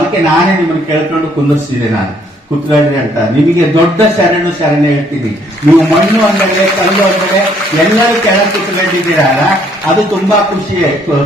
ಅದಕ್ಕೆ ನಾನೇ ನಿಮ್ಮನ್ನು ಕೇಳ್ಕೊಂಡು ಕುಂದರ್ಸಿದೆ ನಾನು. ಕುತ್ತಲಾಡಿದೆ ಅಂತ. ನಿಮಗೆ ದೊಡ್ಡ ಶರಣು ಶರಣೆ ಹೇಳ್ತೀನಿ. ನೀವು ಮಣ್ಣು ಅಂದರೆ ಕಲ್ಲು ಅಂದರೆ ಎಲ್ಲರೂ ಕೆಳಗೆ ಕುತ್ಕೊಂಡಿದ್ದೀರಲ್ಲ ಅದು ತುಂಬಾ ಖುಷಿ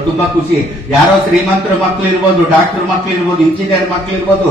ತುಂಬಾ ಖುಷಿ. ಯಾರೋ ಶ್ರೀಮಂತರ ಮಕ್ಳು ಇರ್ಬೋದು, ಡಾಕ್ಟರ್ ಮಕ್ಕಳು ಇರ್ಬೋದು, ಇಂಜಿನಿಯರ್ ಮಕ್ಳು ಇರ್ಬೋದು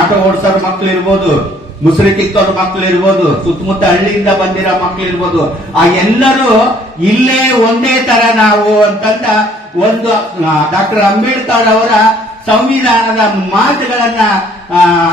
ಆಟೋ ಓಡಿಸೋರ್ ಮಕ್ಳು ಇರ್ಬೋದು, ಮುಸುರಿ ತಿಕ್ಕೋರ್ ಮಕ್ಳು ಇರ್ಬೋದು, ಸುತ್ತಮುತ್ತ ಹಳ್ಳಿಯಿಂದ ಬಂದಿರೋ ಮಕ್ಕಳು ಇರ್ಬೋದು, ಆ ಎಲ್ಲರೂ ಇಲ್ಲೇ ಒಂದೇ ತರ ನಾವು ಅಂತಂದ ಒಂದು ಡಾಕ್ಟರ್ ಅಂಬೇಡ್ಕರ್ ಅವರ ಸಂವಿಧಾನದ ಮಾತುಗಳನ್ನ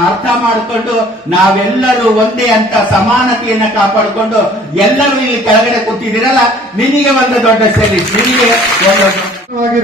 ಅರ್ಥ ಮಾಡಿಕೊಂಡು ನಾವೆಲ್ಲರೂ ಒಂದೇ ಅಂತ ಸಮಾನತೆಯನ್ನ ಕಾಪಾಡಿಕೊಂಡು ಎಲ್ಲರೂ ಇಲ್ಲಿ ಕೆಳಗಡೆ ಕೂತಿದ್ದೀರಲ್ಲ ನಿನಗೆ ಒಂದು ದೊಡ್ಡ ಸರಿ ನಿನಗೆ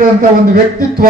ಒಂದು ಒಂದು ವ್ಯಕ್ತಿತ್ವ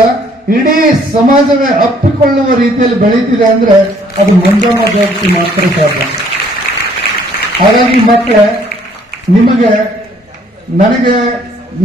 ಇಡೀ ಸಮಾಜವೇ ಅಪ್ಪಿಕೊಳ್ಳುವ ರೀತಿಯಲ್ಲಿ ಬೆಳೀತಿದೆ ಅಂದ್ರೆ ಅದು ಮಂಜಮ್ಮ ಜಯಂತಿ ಮಾತ್ರ ಸಾಧ್ಯ. ಹಾಗಾಗಿ ಮತ್ತೆ ನಿಮಗೆ, ನನಗೆ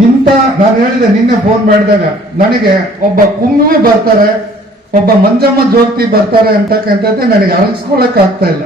ಇಂಥ ನಾನು ಹೇಳಿದೆ, ನಿನ್ನೆ ಫೋನ್ ಮಾಡಿದಾಗ ನನಗೆ ಒಬ್ಬ ಕುಮ್ಮಿ ಬರ್ತಾರೆ, ಒಬ್ಬ ಮಂಜಮ್ಮ ಜ್ಯೋತಿ ಬರ್ತಾರೆ ಅಂತಕ್ಕಂಥದ್ದೇ ನನಗೆ ಅರಗಿಸ್ಕೊಳಕ್ ಆಗ್ತಾ ಇಲ್ಲ.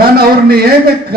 ನಾನು ಅವ್ರನ್ನ ಏನಕ್ಕ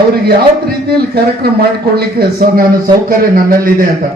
ಅವ್ರಿಗೆ ಯಾವ ರೀತಿಯಲ್ಲಿ ಕಾರ್ಯಕ್ರಮ ಮಾಡ್ಕೊಡ್ಲಿಕ್ಕೆ ನಾನು ಸೌಕರ್ಯ ನನ್ನಲ್ಲಿದೆ ಅಂತ.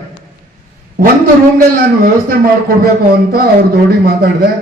ಒಂದು ರೂಮ್ನಲ್ಲಿ ನಾನು ವ್ಯವಸ್ಥೆ ಮಾಡ್ಕೊಡ್ಬೇಕು ಅಂತ ಅವ್ರ ದೋಡಿ ಮಾತಾಡಿದೆ.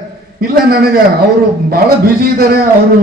ಇಲ್ಲ, ನನಗೆ ಅವರು ಬಹಳ ಬ್ಯುಸಿ ಇದ್ದಾರೆ, ಅವರು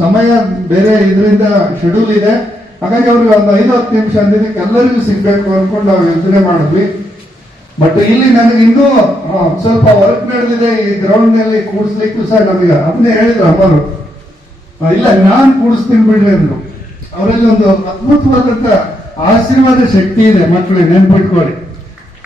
ಸಮಯ ಬೇರೆ ಇದರಿಂದ ಶೆಡ್ಯೂಲ್ ಇದೆ. ಹಾಗಾಗಿ ಅವ್ರಿಗೆ ಒಂದು ಐದು ಹತ್ತು ನಿಮಿಷ ಅಂದಿದ್ದಕ್ಕೆ ಎಲ್ಲರಿಗೂ ಸಿಗ್ಬೇಕು ಅನ್ಕೊಂಡು ನಾವು ಯೋಚನೆ ಮಾಡಿದ್ವಿ. ಬಟ್ ಇಲ್ಲಿ ನನಗೆ ಇನ್ನೂ ಸ್ವಲ್ಪ ವರ್ಕ್ ನಡೆದಿದೆ, ಈ ಗ್ರೌಂಡ್ನಲ್ಲಿ ಕೂಡಿಸ್ಲಿಕ್ಕೂ ಸಹ ನಮಗೆ, ಅದನ್ನೇ ಹೇಳಿದ್ರು ಅಮ್ಮರು. ಇಲ್ಲ, ನಾನ್ ಕೂಡಿಸ್ತೀನಿ ಬಿಡ್ರಿ ಅಂದ್ರು. ಅವರಲ್ಲಿ ಒಂದು ಅದ್ಭುತವಾದಂತ ಆಶೀರ್ವಾದ ಶಕ್ತಿ ಇದೆ ಮಕ್ಕಳಿಗೆ ನೆನ್ಪಿಟ್ಕೊಳ್ಳಿ.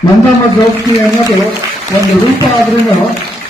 ಮಂದಮ್ಮ ಜೋಕ್ತಿ ಅನ್ನೋದು ಒಂದು ರೂಪ ಆದ್ರೂ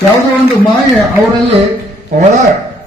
ಯಾವುದೋ ಒಂದು ಮಾಯೆ ಅವರಲ್ಲಿ ಒಳ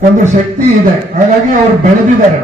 ಒಂದು ಶಕ್ತಿ ಇದೆ. ಹಾಗಾಗಿ ಅವ್ರು ಬೆಳೆದಿದ್ದಾರೆ.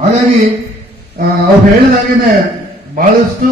ಹಾಗಾಗಿ ಅವ್ರು ಹೇಳಿದಾಗೇನೆ ಬಹಳಷ್ಟು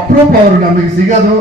ಅಪರೂಪ ಅವರು ನಮಗೆ ಸಿಗೋದು.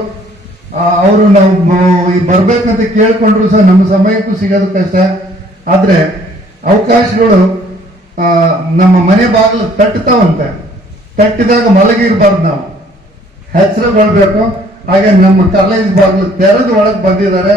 ಅವರು ನಾವು ಬರ್ಬೇಕಂತ ಕೇಳ್ಕೊಂಡ್ರು ಸಹ ನಮ್ಮ ಸಮಯಕ್ಕೂ ಸಿಗೋದು ಕಷ್ಟ. ಆದ್ರೆ ಅವಕಾಶಗಳು ನಮ್ಮ ಮನೆ ಬಾಗಿಲು ತಟ್ಟತಾವಂತೆ ತಟ್ಟಿದಾಗ ಮಲಗಿರ್ಬಾರ್ದು ನಾವು. ಹೆಸರುಗೊಳ್ಬೇಕು ಹಾಗೆ ನಮ್ಮ ಕಾಲೇಜ್ ಬಾಗಿಲು ತೆರೆದು ಒಳಗೆ ಬಂದಿದ್ದಾರೆ.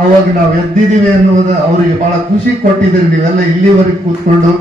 ಅವಾಗ ನಾವು ಎದ್ದಿದ್ದೀವಿ ಅನ್ನುವುದು ಅವರಿಗೆ ಬಹಳ ಖುಷಿ ಕೊಟ್ಟಿದ್ದೀರಿ ನೀವೆಲ್ಲ ಇಲ್ಲಿವರೆಗೆ ಕೂತ್ಕೊಂಡು.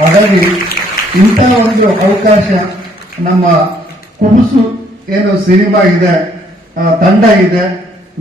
ಹಾಗಾಗಿ ಇಂಥ ಒಂದು ಅವಕಾಶ. ನಮ್ಮ ಕುಬುಸು ಏನು ಸಿನಿಮಾ ಇದೆ ತಂಡ ಇದೆ.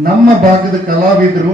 ನಮ್ಮ ಭಾಗದ ಕಲಾವಿದರು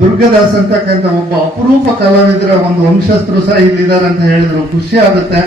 ದುರ್ಗದಾಸ್ ಅಂತಕ್ಕಂಥ ಒಬ್ಬ ಅಪರೂಪ ಕಲಾವಿದರ ಒಂದು ವಂಶಸ್ಥರು ಸಹ ಇಲ್ಲಿದ್ದಾರೆ ಅಂತ ಹೇಳಿದ್ರು. ಖುಷಿ ಆಗುತ್ತೆ.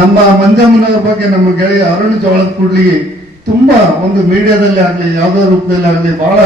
ನಮ್ಮ ಮಂಜಮ್ಮನವ್ರ ಬಗ್ಗೆ ನಮ್ಮ ಗೆಳೆಯ ಅರುಣ್ ಜೋಳದ ಕೂಡ್ಲಿ ತುಂಬಾ ಒಂದು ಮೀಡಿಯಾದಲ್ಲಿ ಆಗಲಿ, ಯಾವುದೋ ರೂಪದಲ್ಲಿ ಆಗಲಿ ಬಹಳ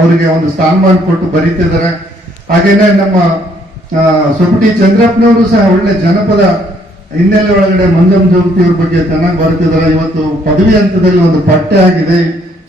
ಅವರಿಗೆ ಒಂದು ಸ್ಥಾನಮಾನ ಕೊಟ್ಟು ಬರೀತಿದ್ದಾರೆ. ಹಾಗೇನೆ ನಮ್ಮ ಸೊಪಟಿ ಚಂದ್ರಪ್ಪನವರು ಸಹ ಒಳ್ಳೆ ಜನಪದ ಹಿನ್ನೆಲೆ ಒಳಗಡೆ ಮಂಜಮ್ಮ ಜೋಗತಿಯವ್ರ ಬಗ್ಗೆ ಚೆನ್ನಾಗಿ ಬರುತ್ತಿದ್ದಾರೆ ಇವತ್ತು ಪದವಿ ಹಂತದಲ್ಲಿ ಒಂದು ಪಠ್ಯ ಆಗಿದೆ.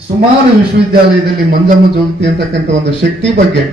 ಸುಮಾರು ವಿಶ್ವವಿದ್ಯಾಲಯದಲ್ಲಿ ಮಂಜಮ್ಮ ಜೋಗತಿ ಅಂತಕ್ಕಂಥ ಒಂದು ಶಕ್ತಿ ಬಗ್ಗೆ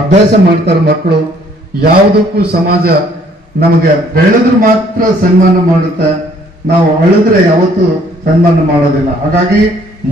ಅಭ್ಯಾಸ ಮಾಡ್ತಾರೆ ಮಕ್ಕಳು. ಯಾವುದಕ್ಕೂ ಸಮಾಜ ನಮಗೆ ಬೆಳೆದ್ರು ಮಾತ್ರ ಸನ್ಮಾನ ಮಾಡುತ್ತೆ. ನಾವು ಅಳಿದ್ರೆ ಯಾವತ್ತೂ ಸನ್ಮಾನ ಮಾಡೋದಿಲ್ಲ. ಹಾಗಾಗಿ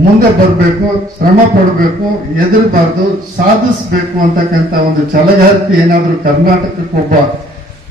ಮುಂದೆ ಬರಬೇಕು, ಶ್ರಮ ಪಡಬೇಕು, ಎದುರಬಾರ್ದು, ಸಾಧಿಸಬೇಕು ಅಂತಕ್ಕಂಥ ಒಂದು ಛಲಗಾರ್ತಿ ಏನಾದ್ರೂ ಕರ್ನಾಟಕಕ್ಕೆ ಒಬ್ಬ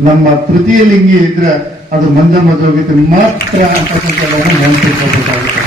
ನಮ್ಮ ತೃತೀಯ ಲಿಂಗಿ ಇದ್ರೆ ಅದು ಮಂಜಮ್ಮ ಜೋಗಿತಿ ಮಾತ್ರ ಅಂತಕ್ಕಂಥದ್ದನ್ನು ನೆನಪಿಟ್ಕೋಬೇಕಾಗುತ್ತೆ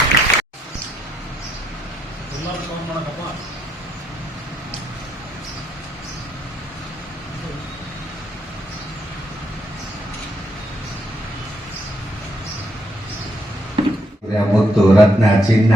ಮುತ್ತು ರತ್ನ, ಚಿನ್ನ,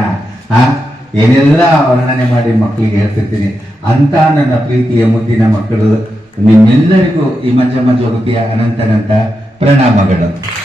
ಆ? ಏನೆಲ್ಲ ವರ್ಣನೆ ಮಾಡಿ ಮಕ್ಕಳಿಗೆ ಹೇಳ್ತಿರ್ತೀನಿ. ಅಂತ ನನ್ನ ಪ್ರೀತಿಯ ಮುದ್ದಿನ ಮಕ್ಕಳು, ನಿಮ್ಮೆಲ್ಲರಿಗೂ ಈ ಮಂಜಮ್ಮ ಜೋಗತಿಯ ಅನಂತನಂತ ಪ್ರಣಾಮಗಳು.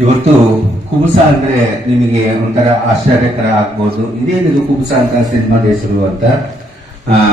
ಇವತ್ತು ಕುಬುಸ ಅಂದ್ರೆ ನಿಮಗೆ ಒಂಥರ ಆಶ್ಚರ್ಯಕರ ಆಗ್ಬೋದು. ಇದೇನಿದು ಕುಬುಸ ಅಂತ ಸಿನಿಮಾದ ಹೆಸರು ಅಂತ.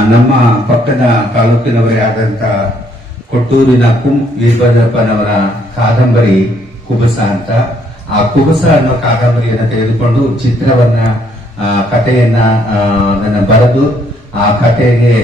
ನಮ್ಮ ಪಕ್ಕದ ತಾಲೂಕಿನವರೇ ಆದಂತ ಕೊಟ್ಟೂರಿನ ಕುಂ ವೀರಭದ್ರಪ್ಪನವರ ಕಾದಂಬರಿ ಕುಬುಸ ಅಂತ. ಆ ಕುಬಸ ಅನ್ನೋ ಕಾದಂಬರಿಯನ್ನ ತೆಗೆದುಕೊಂಡು ಚಿತ್ರವನ್ನ ಕಥೆಯನ್ನ ನನ್ನ ಬರೆದು ಆ ಕಥೆಗೆ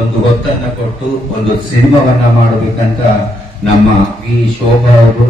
ಒಂದು ಹೊತ್ತನ್ನ ಕೊಟ್ಟು ಒಂದು ಸಿನಿಮಾವನ್ನ ಮಾಡಬೇಕಂತ ನಮ್ಮ ವಿ ಶೋಭಾ ಅವರು,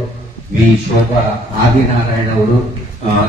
ವಿ ಶೋಭಾ ಆದಿನಾರಾಯಣ ಅವರು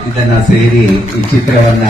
ಇದನ್ನ ಸೇರಿ ಈ ಚಿತ್ರವನ್ನ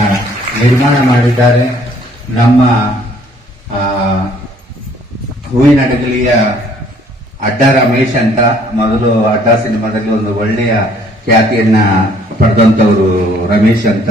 ನಿರ್ಮಾಣ ಮಾಡಿದ್ದಾರೆ. ನಮ್ಮ ಹೂವಿನಡಗಲಿಯ ಅಡ್ಡ ರಮೇಶ್ ಅಂತ ಮೊದಲು ಅಡ್ಡ ಸಿನಿಮಾದಲ್ಲಿ ಒಂದು ಒಳ್ಳೆಯ ಖ್ಯಾತಿಯನ್ನ ಪಡೆದಂತವರು ರಮೇಶ್ ಅಂತ.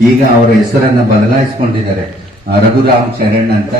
ಈಗ ಅವರ ಹೆಸರನ್ನ ಬದಲಾಯಿಸಿಕೊಂಡಿದ್ದಾರೆ. ರಘುರಾಮ್ ಶರಣ್ ಅಂತ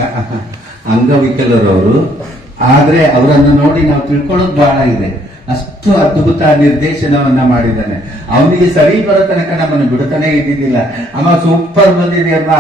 ಅಂಗವಿಕಲರು ಅವರು ಆದ್ರೆ ಅವರನ್ನು ನೋಡಿ ನಾವು ತಿಳ್ಕೊಳ್ಳೋದು ಬಹಳ ಇದೆ. ಅಷ್ಟು ಅದ್ಭುತ ನಿರ್ದೇಶನವನ್ನ ಮಾಡಿದ್ದಾನೆ. ಅವನಿಗೆ ಸರಿ ಬರೋ ತನಕ ನಮ್ಮನ್ನು ಬಿಡುತ್ತಾನೆ ಇದ್ದಿದ್ದಿಲ್ಲ. ಅಮ್ಮ ಸೂಪರ್ ಬಂದಿದೆಯಮ್ಮ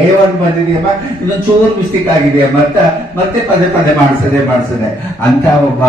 ಏ ಒನ್ ಬಂದಿದೆಯಮ್ಮ ಇನ್ನೊಂದು ಚೂರು ಮಿಸ್ಟೇಕ್ ಆಗಿದೆಯಮ್ಮ ಅಂತ ಮತ್ತೆ ಪದೇ ಪದೇ ಮಾಡಿಸದೆ ಮಾಡಿಸದೆ. ಅಂತ ಒಬ್ಬ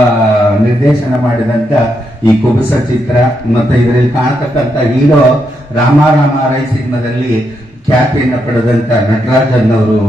ನಿರ್ದೇಶನ ಮಾಡಿದಂತ ಈ ಕುಬಸ ಚಿತ್ರ ಮತ್ತೆ ಇದರಲ್ಲಿ ಕಾಣತಕ್ಕಂತ ಹೀರೋ ರಾಮಾರಾಮ ರಾಮ ರೈ ಸಿನಿಮಾದಲ್ಲಿ ಖ್ಯಾತಿಯನ್ನ ಪಡೆದಂತ ನಟರಾಜನ್ ಅವರು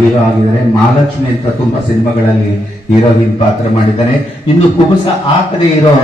ಹೀರೋ ಆಗಿದ್ದಾರೆ. ಮಹಾಲಕ್ಷ್ಮಿ ಅಂತ ತುಂಬಾ ಸಿನಿಮಾಗಳಲ್ಲಿ ಹೀರೋಯಿನ್ ಪಾತ್ರ ಮಾಡಿದ್ದಾರೆ ಇನ್ನು ಕುಬುಸ ಹಾಕದೇ ಇರೋ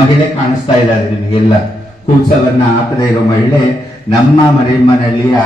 ಮಹಿಳೆ ಕಾಣಿಸ್ತಾ ಇದ್ದಾರೆ ನಿಮಗೆಲ್ಲ. ಕುಬುಸವನ್ನ ಹಾಕದೇ ಇರೋ ಮಹಿಳೆ ನಮ್ಮ ಮರಿಯಮ್ಮನಹಳ್ಳಿಯ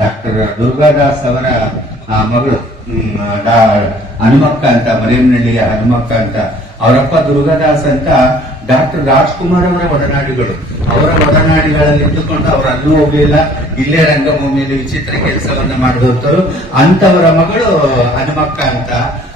ಡಾಕ್ಟರ್ ದುರ್ಗಾದಾಸ್ ಅವರ ಮಗಳು ಹನುಮಕ್ಕ ಅಂತ, ಮರಿಯಮ್ಮನಹಳ್ಳಿಯ ಹನುಮಕ್ಕ ಅಂತ. ಅವರಪ್ಪ ದುರ್ಗಾದಾಸ್ ಅಂತ ಡಾಕ್ಟರ್ ರಾಜ್ಕುಮಾರ್ ಅವರ ಒಡನಾಡಿಗಳು. ಅವರ ಒಡನಾಡಿಗಳಲ್ಲಿ ಇದ್ದುಕೊಂಡು ಅವರು ಅಲ್ಲೂ ಹೋಗಲಿಲ್ಲ. ಇಲ್ಲೇ ರಂಗಭೂಮಿಯಲ್ಲಿ ವಿಚಿತ್ರ ಕೆಲಸವನ್ನ ಮಾಡಿದವರು. ಅಂತವರ ಮಗಳು ಹನುಮಕ್ಕ ಅಂತ.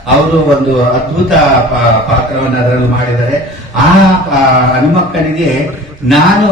ಅವರು ಒಂದು ಅದ್ಭುತ ಪಾತ್ರವನ್ನು ಅದರಲ್ಲಿ ಮಾಡಿದ್ದಾರೆ. ಆ, ಹನುಮಕ್ಕನಿಗೆ ನಾನು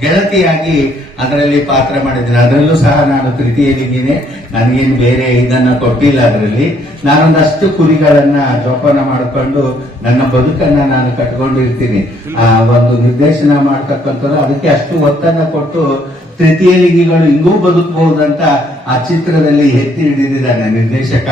ಗೆಳತಿಯಾಗಿ ಅದರಲ್ಲಿ ಪಾತ್ರ ಮಾಡಿದ್ರೆ ಅದರಲ್ಲೂ ಸಹ ನಾನು ತೃತೀಯಲಿಂಗಿನೇ ನನಗೇನು ಬೇರೆ ಇದನ್ನ ಕೊಟ್ಟಿಲ್ಲ ಅದರಲ್ಲಿ. ನಾನೊಂದಷ್ಟು ಕುರಿಗಳನ್ನ ಜೋಪಾನ ಮಾಡಿಕೊಂಡು ನನ್ನ ಬದುಕನ್ನ ನಾನು ಕಟ್ಕೊಂಡಿರ್ತೀನಿ. ಆ, ಒಂದು ನಿರ್ದೇಶನ ಮಾಡ್ತಕ್ಕಂಥದ್ದು ಅದಕ್ಕೆ ಅಷ್ಟು ಒತ್ತನ್ನ ಕೊಟ್ಟು ತೃತೀಯ ಲಿಂಗಿಗಳು ಹಿಂಗೂ ಬದುಕಬಹುದಂತ ಆ ಚಿತ್ರದಲ್ಲಿ ಎತ್ತಿ ಹಿಡಿದಿದ್ದಾನೆ ನಿರ್ದೇಶಕ,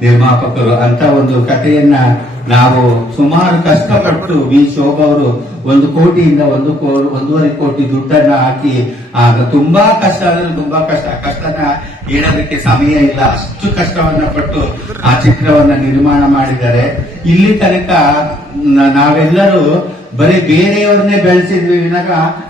ನಿರ್ಮಾಪಕರು ಅಂತ ಒಂದು ಕಥೆಯನ್ನ ನಾವು ಸುಮಾರು ಕಷ್ಟಪಟ್ಟು ವಿ ಶೋಭಾ ಅವರು ಒಂದು ಕೋಟಿಯಿಂದ ಒಂದು ಒಂದೂವರೆ ಕೋಟಿ ದುಡ್ಡನ್ನ ಹಾಕಿ, ಆಗ ತುಂಬಾ ಕಷ್ಟ ಅಂದ್ರೆ ತುಂಬಾ ಕಷ್ಟ, ಕಷ್ಟನ ಹೇಳೋದಕ್ಕೆ ಸಮಯ ಇಲ್ಲ. ಅಷ್ಟು ಕಷ್ಟವನ್ನ ಪಟ್ಟು ಆ ಚಿತ್ರವನ್ನ ನಿರ್ಮಾಣ ಮಾಡಿದ್ದಾರೆ. ಇಲ್ಲಿ ತನಕ ನಾವೆಲ್ಲರೂ ಬರೀ ಬೇರೆಯವ್ರನ್ನೇ ಬೆಳೆಸಿದ್ವಿ ವಿನಃ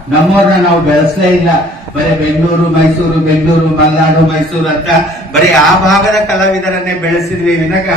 ನಮ್ಮವ್ರನ್ನ ನಾವು ಬೆಳೆಸಲೇ ಇಲ್ಲ. ಬರೀ ಬೆಂಗಳೂರು, ಮೈಸೂರು, ಬೆಂಗಳೂರು, ಮಲ್ನಾಡು, ಮೈಸೂರು ಅಂತ ಬರೀ ಆ ಭಾಗದ ಕಲಾವಿದರನ್ನೇ ಬೆಳೆಸಿದ್ವಿ. ವಿನಕ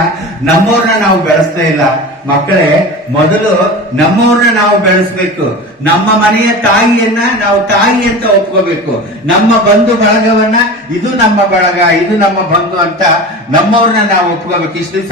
ನಮ್ಮವ್ರನ್ನ ನಾವು ಬೆಳೆಸ್ತಾ ಇಲ್ಲ. ಮಕ್ಕಳೇ, ಮೊದಲು ನಮ್ಮವ್ರನ್ನ ನಾವು ಬೆಳೆಸ್ಬೇಕು. ನಮ್ಮ ಮನೆಯ ತಾಯಿಯನ್ನ ನಾವು ತಾಯಿ ಅಂತ ಒಪ್ಕೋಬೇಕು. ನಮ್ಮ ಬಂಧು ಬಳಗವನ್ನ ಇದು ನಮ್ಮ ಬಳಗ, ಇದು ನಮ್ಮ ಬಂಧು ಅಂತ ನಮ್ಮವ್ರನ್ನ ನಾವು ಒಪ್ಕೋಬೇಕು. ಇಷ್ಟು ದಿವಸ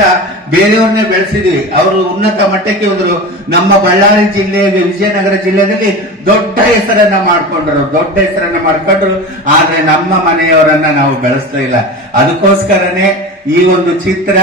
ಬೇರೆಯವ್ರನ್ನೇ ಬೆಳೆಸಿದ್ವಿ. ಅವರು ಉನ್ನತ ಮಟ್ಟಕ್ಕೆ ಹೋದ್ರು. ನಮ್ಮ ಬಳ್ಳಾರಿ ಜಿಲ್ಲೆ ವಿಜಯನಗರ ಜಿಲ್ಲೆಯಲ್ಲಿ ದೊಡ್ಡ ಹೆಸರನ್ನ ಮಾಡ್ಕೊಂಡ್ರು. ದೊಡ್ಡ ಹೆಸರನ್ನ ಮಾಡ್ಕೊಂಡ್ರು. ಆದ್ರೆ ನಮ್ಮ ಮನೆಯವರನ್ನ ನಾವು ಬೆಳೆಸ್ತಾ ಇಲ್ಲ. ಅದಕ್ಕೋಸ್ಕರನೇ ಈ ಒಂದು ಚಿತ್ರ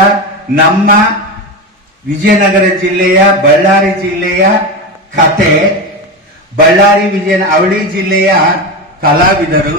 ನಮ್ಮ ವಿಜಯನಗರ ಜಿಲ್ಲೆಯ ಬಳ್ಳಾರಿ ಜಿಲ್ಲೆಯ ಕತೆ. ಬಳ್ಳಾರಿ ವಿಜಯ ಅವಳಿ ಜಿಲ್ಲೆಯ ಕಲಾವಿದರು,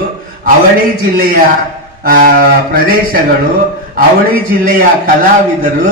ಅವಳಿ ಜಿಲ್ಲೆಯ ಪ್ರದೇಶಗಳು, ಅವಳಿ ಜಿಲ್ಲೆಯ ಕಲಾವಿದರು,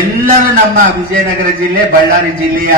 ಎಲ್ಲರೂ ನಮ್ಮ ವಿಜಯನಗರ ಜಿಲ್ಲೆ, ಬಳ್ಳಾರಿ ಜಿಲ್ಲೆಯ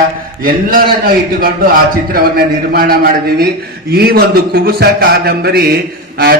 ಎಲ್ಲರನ್ನು ಇಟ್ಟುಕೊಂಡು ಆ ಚಿತ್ರವನ್ನ ನಿರ್ಮಾಣ ಮಾಡಿದೀವಿ ಈ ಒಂದು ಕುಬುಸ ಕಾದಂಬರಿ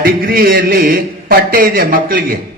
ಡಿಗ್ರಿಯಲ್ಲಿ ಪಠ್ಯ ಇದೆ ಮಕ್ಕಳಿಗೆ.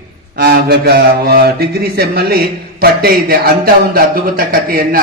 ಡಿಗ್ರಿ ಸೆಮ್ ಅಲ್ಲಿ ಪಟ್ಟೆ ಇದೆ. ಅಂತ ಒಂದು ಅದ್ಭುತ ಕಥೆಯನ್ನ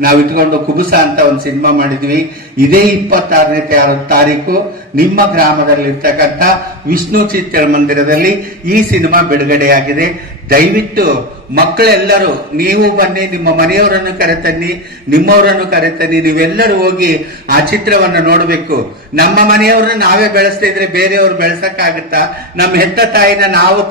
ನಾವು ಇಟ್ಕೊಂಡು ಕುಬುಸ ಅಂತ ಒಂದು ಸಿನಿಮಾ ಮಾಡಿದ್ವಿ. ಇದೇ ಇಪ್ಪತ್ತಾರನೇ ತಾರೀಕು. ನಿಮ್ಮ ಗ್ರಾಮದಲ್ಲಿರ್ತಕ್ಕಂಥ ವಿಷ್ಣು ಚಿತ್ರ ಮಂದಿರದಲ್ಲಿ ಈ ಸಿನಿಮಾ ಬಿಡುಗಡೆಯಾಗಿದೆ. ದಯವಿಟ್ಟು ಮಕ್ಕಳೆಲ್ಲರೂ, ನೀವು ಬನ್ನಿ, ನಿಮ್ಮ ಮನೆಯವರನ್ನು ಕರೆತನ್ನಿ, ನಿಮ್ಮವರನ್ನು ಕರೆತನ್ನಿ, ನೀವೆಲ್ಲರೂ ಹೋಗಿ ಆ ಚಿತ್ರವನ್ನ ನೋಡಬೇಕು. ನಮ್ಮ ಮನೆಯವ್ರನ್ನ ನಾವೇ ಬೆಳೆಸ್ತಾ ಇದ್ರೆ ಬೇರೆಯವ್ರು ಬೆಳೆಸಕ್ಕಾಗುತ್ತಾ? ನಮ್ಮ ಹೆತ್ತ ತಾಯಿನ ನಾವು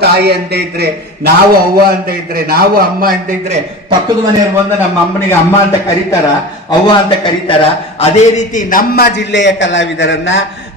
ತಾಯಿ ಅಂತ ಇದ್ರೆ, ನಾವು ಅವ್ವ ಅಂತ ಇದ್ರೆ, ನಾವು ಅಮ್ಮ ಅಂತ ಇದ್ರೆ, ಪಕ್ಕದ ಮನೆಯವ್ರು ಬಂದು ನಮ್ಮ ಅಮ್ಮನಿಗೆ ಅಮ್ಮ ಅಂತ ಕರೀತಾರ, ಅವ್ವ ಅಂತ ಕರೀತಾರ? ಅದೇ ರೀತಿ ನಮ್ಮ ಜಿಲ್ಲೆಯ ಕಲಾವಿದರನ್ನ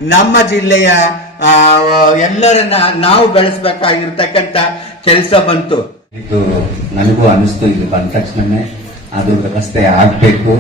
ನಮ್ಮ ಜಿಲ್ಲೆಯ ಎಲ್ಲರನ್ನ ನಾವು ಬೆಳೆಸಬೇಕಾಗಿರ್ತಕ್ಕಂಥ ಕೆಲಸ ಬಂತು. ಇದು ನನಗೂ ಅನಿಸ್ತು ಇದು ಬಂದ ತಕ್ಷಣನೇ. ಅದು ವ್ಯವಸ್ಥೆ ಆಗಬೇಕು.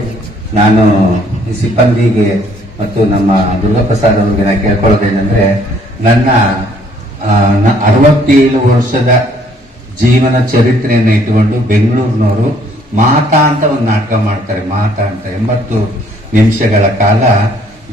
ನಾನು ಈ ಸಿಬ್ಬಂದಿಗೆ ಮತ್ತು ನಮ್ಮ ದುರ್ಗಾಪ್ರಸಾದ್ ಅವರಿಗೆ ನಾನು ಕೇಳ್ಕೊಳ್ಳೋದೇನೆಂದ್ರೆ, ನನ್ನ ಅರವತ್ತೇಳು ವರ್ಷದ ಜೀವನ ಚರಿತ್ರೆಯನ್ನು ಇಟ್ಟುಕೊಂಡು ಬೆಂಗಳೂರಿನವರು ಮಾತಾ ಅಂತ ಒಂದು ನಾಟಕ ಮಾಡ್ತಾರೆ, ಮಾತಾ ಅಂತ ಎಂಬತ್ತು ನಿಮಿಷಗಳ ಕಾಲ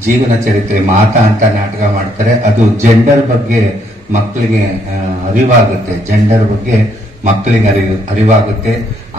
ಜೀವನ ಚರಿತ್ರೆ, ಮಾತಾ ಅಂತ ನಾಟಕ ಮಾಡ್ತಾರೆ. ಅದು ಜೆಂಡರ್ ಬಗ್ಗೆ ಮಕ್ಕಳಿಗೆ ಅರಿವಾಗುತ್ತೆ. ಜೆಂಡರ್ ಬಗ್ಗೆ ಮಕ್ಕಳಿಗೆ ಅರಿವು ಅರಿವಾಗುತ್ತೆ.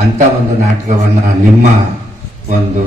ಅಂತ ಒಂದು ನಾಟಕವನ್ನ ನಿಮ್ಮ ಒಂದು,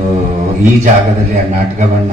ಈ ಜಾಗದಲ್ಲಿ ಆ ನಾಟಕವನ್ನ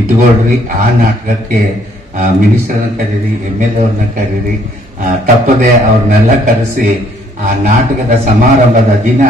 ಇಟ್ಕೊಳ್ರಿ. ಆ ನಾಟಕಕ್ಕೆ ಮಿನಿಸ್ಟರ್ನ ಕರೀರಿ ಎಂ ಎಲ್ ಅವ್ರನ್ನ ಕರೀರಿ. ತಪ್ಪದೆ ಅವ್ರನ್ನೆಲ್ಲ ಕರೆಸಿ, ಆ ನಾಟಕದ ಸಮಾರಂಭದ ದಿನ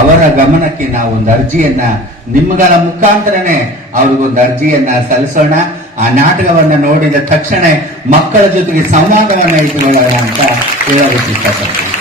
ಅವರ ಗಮನಕ್ಕೆ ನಾವು ಒಂದು ಅರ್ಜಿಯನ್ನ ನಿಮ್ಗಳ ಮುಖಾಂತರನೇ ಅವ್ರಿಗೊಂದು ಅರ್ಜಿಯನ್ನ ಸಲ್ಲಿಸೋಣ. ಆ ನಾಟಕವನ್ನ ನೋಡಿದ ತಕ್ಷಣ ಮಕ್ಕಳ ಜೊತೆಗೆ ಸಂವಾದವನ್ನ ಇಟ್ಕೊಳ್ಳೋಣ ಅಂತ ಹೇಳೋದಕ್ಕೆ ಇಷ್ಟಪಡ್ತೀನಿ.